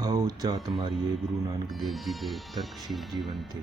ਆਓ ਝਾਤ ਮਾਰੀਏ ਗੁਰੂ ਨਾਨਕ ਦੇਵ ਜੀ ਦੇ ਤਰਕਸ਼ੀਲ ਜੀਵਨ ਤੇ।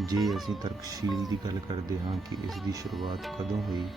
ਜੇ ਅਸੀਂ ਤਰਕਸ਼ੀਲ ਦੀ ਗੱਲ ਕਰਦੇ ਹਾਂ ਕਿ ਇਸ ਦੀ ਸ਼ੁਰੂਆਤ ਕਦੋਂ ਹੋਈ,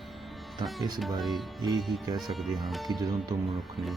ਤਾਂ ਇਸ ਬਾਰੇ ਇਹ ਹੀ ਕਹਿ ਸਕਦੇ ਹਾਂ ਕਿ ਜਦੋਂ ਤੋਂ ਮਨੁੱਖ ਨੇ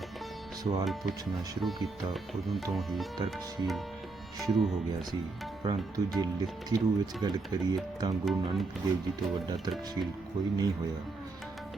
ਸਵਾਲ ਪੁੱਛਣਾ ਸ਼ੁਰੂ ਕੀਤਾ, ਉਦੋਂ ਤੋਂ ਹੀ ਤਰਕਸ਼ੀਲ ਸ਼ੁਰੂ ਹੋ ਗਿਆ ਸੀ। ਪਰੰਤੂ ਜੇ ਲਿਖਤੀ ਰੂਪ ਵਿੱਚ ਗੱਲ ਕਰੀਏ, ਤਾਂ ਗੁਰੂ ਨਾਨਕ ਦੇਵ ਜੀ ਤੋਂ ਵੱਡਾ ਤਰਕਸ਼ੀਲ ਕੋਈ ਨਹੀਂ ਹੋਇਆ।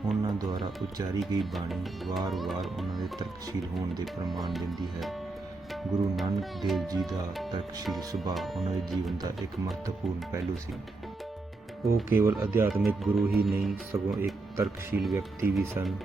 ਉਹਨਾਂ ਦੁਆਰਾ ਉਚਾਰੀ ਗਈ ਬਾਣੀ ਵਾਰ-ਵਾਰ ਉਹਨਾਂ ਦੇ ਤਰਕਸ਼ੀਲ ਹੋਣ ਦੇ ਪ੍ਰਮਾਣ ਦਿੰਦੀ ਹੈ। ਗੁਰੂ ਨਾਨਕ ਦੇਵ ਜੀ ਦਾ ਤਰਕਸ਼ੀਲ ਸੁਭਾਅ ਉਹਨਾਂ ਦੇ ਜੀਵਨ ਦਾ ਇੱਕ ਮਹੱਤਵਪੂਰਨ ਪਹਿਲੂ ਸੀ। ਉਹ ਕੇਵਲ ਅਧਿਆਤਮਿਕ ਗੁਰੂ ਹੀ ਨਹੀਂ, ਸਗੋਂ ਇੱਕ ਤਰਕਸ਼ੀਲ ਵਿਅਕਤੀ ਵੀ ਸਨ,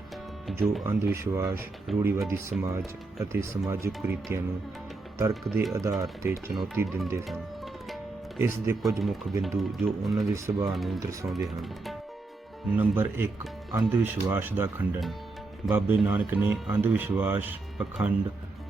ਜੋ ਅੰਧ ਵਿਸ਼ਵਾਸ ਰੂੜੀਵਾਦੀ ਸਮਾਜ ਅਤੇ ਸਮਾਜਿਕ ਕੁਰੀਤੀਆਂ ਨੂੰ ਤਰਕ ਦੇ ਆਧਾਰ ਤੇ ਚੁਣੌਤੀ ਦਿੰਦੇ ਸਨ। ਇਸ ਦੇ ਕੁਝ ਮੁੱਖ ਬਿੰਦੂ ਜੋ ਉਹਨਾਂ ਦੇ ਸੁਭਾਅ ਨੂੰ ਦਰਸਾਉਂਦੇ ਹਨ। ਨੰਬਰ 1 ਅੰਧ ਵਿਸ਼ਵਾਸ ਦਾ ਖੰਡਨ। ਬਾਬੇ ਨਾਨਕ ਨੇ ਅੰਧ ਵਿਸ਼ਵਾਸ ਪਖੰਡ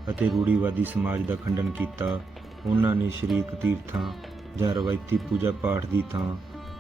ਅਤੇ ਰੂੜੀਵਾਦੀ ਸਮਾਜ ਦਾ ਖੰਡਨ ਕੀਤਾ। ਉਹਨਾਂ ਨੇ ਸ਼ਰੀਕ ਤੀਰਥਾਂ ਜਾਂ ਰਵਾਇਤੀ ਪੂਜਾ ਪਾਠ ਦੀ ਥਾਂ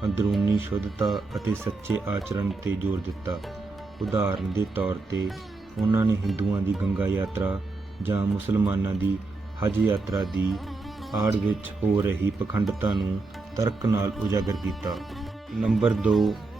ਅੰਦਰੂਨੀ ਸ਼ੁੱਧਤਾ ਅਤੇ ਸੱਚੇ ਆਚਰਣ ਤੇ ਜ਼ੋਰ ਦਿੱਤਾ। ਉਦਾਹਰਨ ਦੇ ਤੌਰ ਤੇ ਉਹਨਾਂ ਨੇ ਹਿੰਦੂਆਂ ਦੀ ਗੰਗਾ ਯਾਤਰਾ ਜਾਂ ਮੁਸਲਮਾਨਾਂ ਦੀ ਹਜ ਯਾਤਰਾ ਦੀ ਆੜ ਵਿੱਚ ਹੋ ਰਹੀ ਪਖੰਡਤਾ ਨੂੰ ਤਰਕ ਨਾਲ ਉਜਾਗਰ ਕੀਤਾ। ਨੰਬਰ 2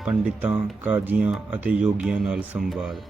ਪੰਡਿਤਾਂ, ਕਾਜ਼ੀਆਂ ਅਤੇ ਯੋਗੀਆਂ ਨਾਲ ਸੰਵਾਦ।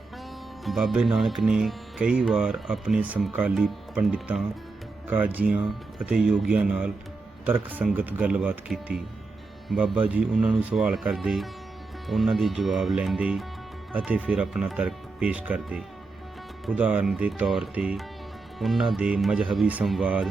ਬਾਬੇ ਨਾਨਕ ਨੇ ਕਈ ਵਾਰ ਆਪਣੇ ਸਮਕਾਲੀ ਪੰਡਿਤਾਂ, ਕਾਜ਼ੀਆਂ ਅਤੇ ਯੋਗੀਆਂ ਨਾਲ ਤਰਕ ਸੰਗਤ ਗੱਲਬਾਤ ਕੀਤੀ। ਬਾਬਾ ਜੀ ਉਹਨਾਂ ਨੂੰ ਸਵਾਲ ਕਰਦੇ, ਉਹਨਾਂ ਦੇ ਜਵਾਬ ਲੈਂਦੇ ਅਤੇ ਫਿਰ ਆਪਣਾ ਤਰਕ ਪੇਸ਼ ਕਰਦੇ। ਉਦਾਹਰਨ ਦੇ ਤੌਰ ਤੇ, ਉਹਨਾਂ ਦੇ ਮਜ਼ਹਬੀ ਸੰਵਾਦ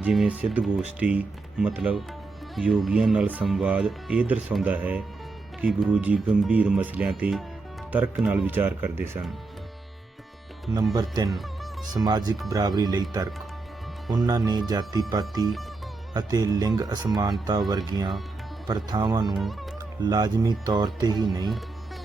ਜਿਵੇਂ ਸਿੱਧ ਗੋਸ਼ਟੀ ਮਤਲਬ ਯੋਗੀਆਂ ਨਾਲ ਸੰਵਾਦ ਇਹ ਦਰਸਾਉਂਦਾ ਹੈ ਕਿ ਗੁਰੂ ਜੀ ਗੰਭੀਰ ਮਸਲਿਆਂ ਤੇ ਤਰਕ ਨਾਲ ਵਿਚਾਰ ਕਰਦੇ ਸਨ। ਨੰਬਰ 3 ਸਮਾਜਿਕ ਬਰਾਬਰੀ ਲਈ ਤਰਕ। ਉਹਨਾਂ ਨੇ ਜਾਤੀ ਪਾਤੀ ਅਤੇ ਲਿੰਗ ਅਸਮਾਨਤਾ ਵਰਗੀਆਂ ਪ੍ਰਥਾਵਾਂ ਨੂੰ ਲਾਜ਼ਮੀ ਤੌਰ ਤੇ ਹੀ ਨਹੀਂ,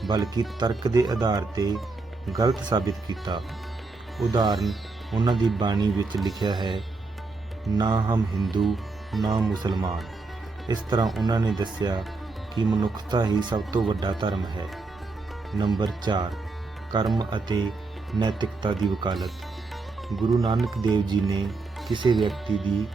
ਬਲਕਿ ਤਰਕ ਦੇ ਆਧਾਰ ਤੇ ਗਲਤ ਸਾਬਿਤ ਕੀਤਾ। ਉਦਾਹਰਨ, ਉਹਨਾਂ ਦੀ ਬਾਣੀ ਵਿੱਚ ਲਿਖਿਆ ਹੈ, ਨਾ ਹਮ ਹਿੰਦੂ, ਨਾ ਮੁਸਲਮਾਨ। ਇਸ ਤਰ੍ਹਾਂ ਉਹਨਾਂ ਨੇ ਦੱਸਿਆ ਕਿ ਮਨੁੱਖਤਾ ਹੀ ਸਭ ਤੋਂ ਵੱਡਾ ਧਰਮ ਹੈ। ਨੰਬਰ 4 ਕਰਮ ਅਤੇ ਨੈਤਿਕਤਾ ਦੀ ਵਕਾਲਤ। ਗੁਰੂ ਨਾਨਕ ਦੇਵ ਜੀ ਨੇ ਕਿਸੇ ਵਿਅਕਤੀ ਦੀ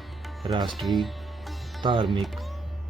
ਰਾਸ਼ਟਰੀ, ਧਾਰਮਿਕ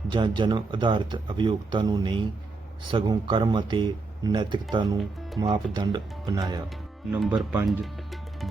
ਜਾਂ ਜਨਮ ਆਧਾਰਿਤ ਅਭਿਯੋਗਤਾ ਨੂੰ ਨਹੀਂ, ਸਗੋਂ ਕਰਮ ਅਤੇ ਨੈਤਿਕਤਾ ਨੂੰ ਮਾਪਦੰਡ ਬਣਾਇਆ। ਨੰਬਰ 5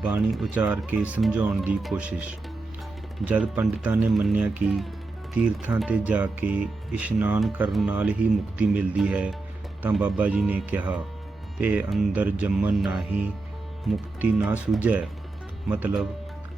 ਬਾਣੀ ਉਚਾਰ ਕੇ ਸਮਝਾਉਣ ਦੀ ਕੋਸ਼ਿਸ਼। ਜਦ ਪੰਡਿਤਾਂ ਨੇ ਮੰਨਿਆ ਕਿ ਤੀਰਥਾਂ ਤੇ ਜਾ ਕੇ ਇਸ਼ਨਾਨ ਕਰਨ ਨਾਲ ਹੀ ਮੁਕਤੀ ਮਿਲਦੀ ਹੈ ਤਾਂ ਬਾਬਾ ਜੀ ਨੇ ਕਿਹਾ, ਤੇ ਅੰਦਰ ਜੰਮਨ ਨਾਹੀ ਮੁਕਤੀ ਨਾ ਸੂਝੈ। ਮਤਲਬ,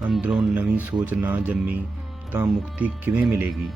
ਅੰਦਰੋਂ ਨਵੀਂ ਸੋਚ ਨਾ ਜੰਮੀ ਤਾਂ ਮੁਕਤੀ ਕਿਵੇਂ ਮਿਲੇਗੀ?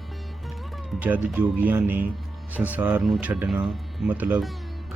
ਜਦ ਜੋਗੀਆਂ ਨੇ ਸੰਸਾਰ ਨੂੰ ਛੱਡਣਾ, ਮਤਲਬ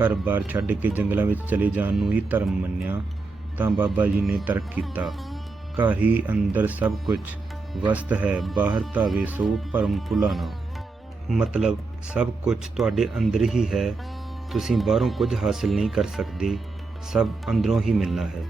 ਘਰ-ਬਾਰ ਛੱਡ ਕੇ ਜੰਗਲਾਂ ਵਿੱਚ ਚਲੇ ਜਾਣ ਨੂੰ ਹੀ ਧਰਮ ਮੰਨਿਆ, ਤਾਂ ਬਾਬਾ ਜੀ ਨੇ ਤਰਕ ਕੀਤਾ, ਘਰ ਹੀ ਅੰਦਰ ਸਭ ਕੁਝ ਵਸਤ ਹੈ, ਬਾਹਰ ਧਾਵੇ ਸੋ ਭਰਮ ਭੁਲਾਣਾ ਮਤਲਬ, ਸਭ ਕੁਝ ਤੁਹਾਡੇ ਅੰਦਰ ਹੀ ਹੈ ਤੁਸੀਂ ਬਾਹਰੋਂ ਕੁਝ ਹਾਸਲ ਨਹੀਂ ਕਰ ਸਕਦੇ, ਸਭ ਅੰਦਰੋਂ ਹੀ ਮਿਲਣਾ ਹੈ।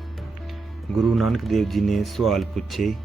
ਗੁਰੂ ਨਾਨਕ ਦੇਵ ਜੀ ਨੇ ਸਵਾਲ ਪੁੱਛੇ।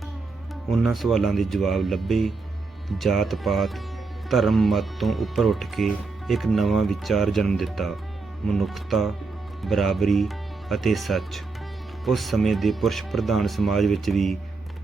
ਉਹਨਾਂ ਸਵਾਲਾਂ ਦੇ ਜਵਾਬ ਲੱਭੇ। ਜਾਤ ਪਾਤ ਧਰਮ ਮਤ ਤੋਂ ਉੱਪਰ ਉੱਠ ਕੇ ਇੱਕ ਨਵਾਂ ਵਿਚਾਰ ਜਨਮ ਦਿੱਤਾ। ਮਨੁੱਖਤਾ, ਬਰਾਬਰੀ ਅਤੇ ਸੱਚ। ਉਸ ਸਮੇਂ ਦੇ ਪੁਰਸ਼ ਪ੍ਰਧਾਨ ਸਮਾਜ ਵਿੱਚ ਵੀ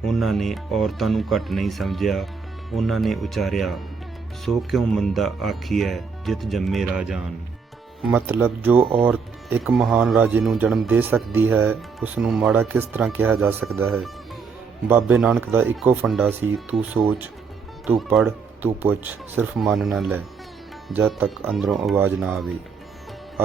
ਉਹਨਾਂ ਨੇ ਔਰਤਾਂ ਨੂੰ ਘੱਟ ਨਹੀਂ ਸਮਝਿਆ, ਉਹਨਾਂ ਨੇ ਉਚਾਰਿਆ, ਸੋ ਕਿਉਂ ਮੰਦਾ ਆਖੀ ਹੈ ਜਿਤ ਜੰਮੇ ਰਾਜਾਨ ਮਤਲਬ ਜੋ ਔਰਤ ਇੱਕ ਮਹਾਨ ਰਾਜੇ ਨੂੰ ਜਨਮ ਦੇ ਸਕਦੀ ਹੈ ਉਸ ਨੂੰ ਮਾੜਾ ਕਿਸ ਤਰ੍ਹਾਂ ਕਿਹਾ ਜਾ ਸਕਦਾ ਹੈ? ਬਾਬੇ ਨਾਨਕ ਦਾ ਇੱਕੋ ਫੰਡਾ ਸੀ, ਤੂੰ ਸੋਚ, ਤੂੰ ਪੜ ਤੂੰ ਪੁੱਛ, ਸਿਰਫ ਮਨ ਨਾ ਲੈ, ਜਦ ਤੱਕ ਅੰਦਰੋਂ ਆਵਾਜ਼ ਨਾ ਆਵੇ।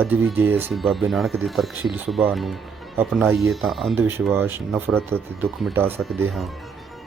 ਅੱਜ ਵੀ ਜੇ ਅਸੀਂ ਬਾਬੇ ਨਾਨਕ ਦੇ ਤਰਕਸ਼ੀਲ ਸੁਭਾਅ ਨੂੰ ਅਪਣਾਈਏ ਤਾਂ ਅੰਧ ਵਿਸ਼ਵਾਸ ਨਫ਼ਰਤ ਅਤੇ ਦੁੱਖ ਮਿਟਾ ਸਕਦੇ ਹਾਂ।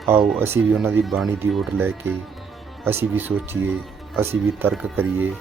ਆਓ, ਅਸੀਂ ਵੀ ਉਹਨਾਂ ਦੀ ਬਾਣੀ ਦੀ ਓਟ ਲੈ ਕੇ ਅਸੀਂ ਵੀ ਸੋਚੀਏ, ਅਸੀਂ ਵੀ ਤਰਕ ਕਰੀਏ,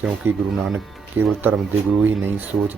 ਕਿਉਂਕਿ ਗੁਰੂ ਨਾਨਕ ਕੇਵਲ ਧਰਮ ਦੇ ਗੁਰੂ ਹੀ ਨਹੀਂ ਸੋਚ